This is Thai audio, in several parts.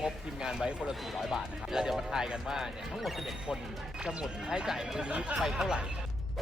งบทีมงานไว้คนละ 400 บาทนะครับ แล้วเดี๋ยวมาทายกันว่าเนี่ยทั้งหมด 11 คนจะหมดค่าใช้จ่ายมือนี้ไปเท่าไหร่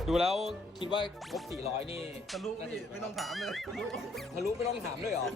ดูแล้วคิดว่าครบ400 นี่ทะลุพี่ไม่ต้องถามเลยทะลุทะลุไม่ต้องถามด้วยเหรอ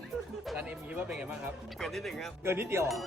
รันเอ็มคิดว่าเป็นไงบ้างครับ เกินนิดหนึ่งครับ เกินนิดเดียวเหรอ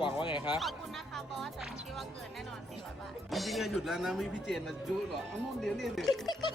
หวังว่าไงครับ ขอบคุณนะคะบอสแต่หนูคิดว่าเกินแน่นอน400บาทจริงๆอะหยุดแล้วนะมีพี่เจนมายุดบอกเอานู่นเดี๋ยวนี่เดี๋ยว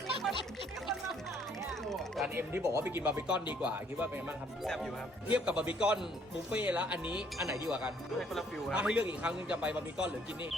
มีคนมีคนมาขายอะรันเอ็มที่บอกว่าไปกินบาร์บีคอนดีกว่า คิดว่าเป็นไงบ้างครับแซ่บอยู่ครับเทียบกับบาร์บีคอนบุฟเฟ่ต์แล้วอันนี้อันไหนดีกว่ากันให้คนละฟิลคถ้ารับให้เลือกอีกครั้งนึงจะไปบาร์บีคอนหรือกินนี่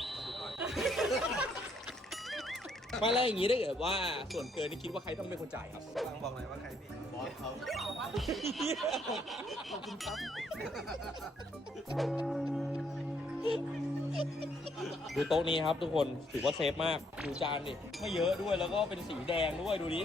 มาแล้วอย่างนี้ได้เกิดว่าส่วนเกินนี่คิดว่าใครต้องเป็นคนจ่ายครับฟังบอกหน่อยว่าใครพี่บอสเขาบอกว่าขอบคุณครับ ดูโต๊ะนี้ครับทุกคนถือว่าเซฟมากดูจานดิไม่เยอะด้วยแล้วก็เป็นสีแดงด้วยดูดิ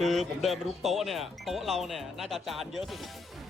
คือผมเดินไปทุกโต๊ะเนี่ยโต๊ะเราเนี่ยน่าจะจานเยอะสุด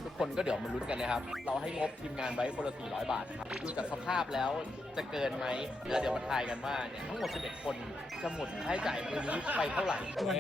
ทุกคนก็เดี๋ยวมาลุ้นกันนะครับ เราให้งบทีมงานไว้คนละ400 บาทนะครับดูจากสภาพแล้วจะเกินไหมแล้วเดี๋ยวมาทายกันว่าเนี่ยทั้งหมด 11 คนจะหมดค่าใช้จ่ายมือนี้ไปเท่าไหร่แหม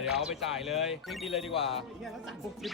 เดี๋ยวเอาไปจ่ายเลยทิ้งดีเลยดีกว่าเนี่ยเขาสั่งบุกจิ๊บ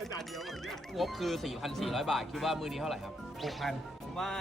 อาจารย์เดียวหมดเนี่ยงบคือ 4,400 บาท คิดว่ามือนี้เท่าไหร่ครับหกพัน ผมว่า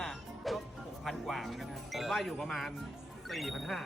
ก็หกพันกว่าเหมือนกันนะผมว่าอยู่ประมาณสี่พันห้า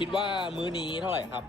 คิดว่ามื้อนี้เท่าไหร่ครับ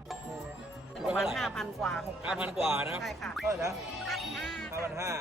ประมาณห้าพันกว่าหก5,000กว่านะ ใช่ค่ะเท่าไหร่นะ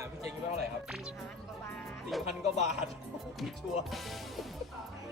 5,500พี่เจงคิดว่าเท่าไหร่ครับ4,000กว่าบาท4,000กว่าบาทชัวร์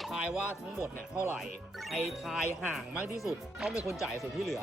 ทายว่าทั้งหมดเนี่ยเท่าไหร่ใครทายห่างมากที่สุดต้องเป็นคนจ่ายส่วนที่เหลือ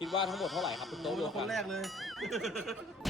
คิดว่าทั้งหมดเท่าไหร่ครับคุณโตโต๊ะเป็นคนแรกเลย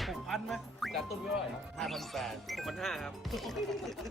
หกพันไหมจานตุ้มคิดว่าเท่าไหร่ครับห้าพันแปดหกพันห้าครับ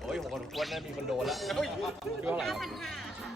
โอ้ยผมคนควรน่ามีคนโดนแล้วคิดว่าเท่าไหร่ครับ5,500ค่ะ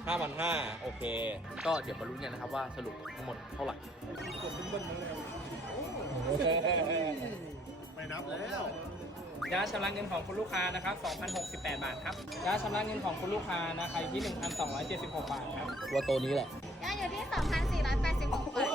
ห้าพันห้าโอเค ก็เดี๋ยวมาลุ้นกันนะครับว่าสรุปทั้งหมดเท่าไหร่กดเบิ้ลๆมาเลยไม่นับแล้วยอดชำระเงินของคุณลูกค้านะครับ2,068 บาทครับยอดชำระเงินของคุณลูกค้านะครับอยู่ที่ 1,276 บาทครับว่าโตวนี้แหละยอดอยู่ที่ 2,486 บาท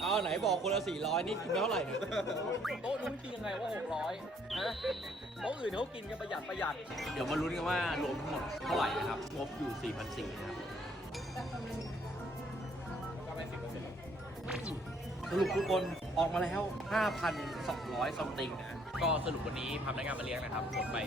เอาไหนบอกคนละ400 นี่กินไปเท่าไหร่เนี่ยโต๊ะนู้นกินยังไงว่า600ฮะโต๊ะอื่นเขากินกันประหยัดประหยัด เดี๋ยวมาลุ้นกันว่ารวมทั้งหมดเท่าไหร่นะครับ งบอยู่4,400นะครับก็ไปสิบเปอร์เซ็นต์สรุปทุกคนออกมาแล้ว 5,200ซัมติงนะ ก็สรุปวันนี้ทำรายการมาเลี้ยงนะครับหมดไป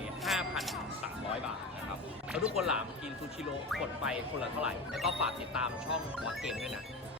5,300 บาทนะครับ แล้วทุกคนหลามกินซูชิโร่กดไปคนละเท่าไหร่ แล้วก็ฝากติดตามช่องวอร์เกมด้วยนะ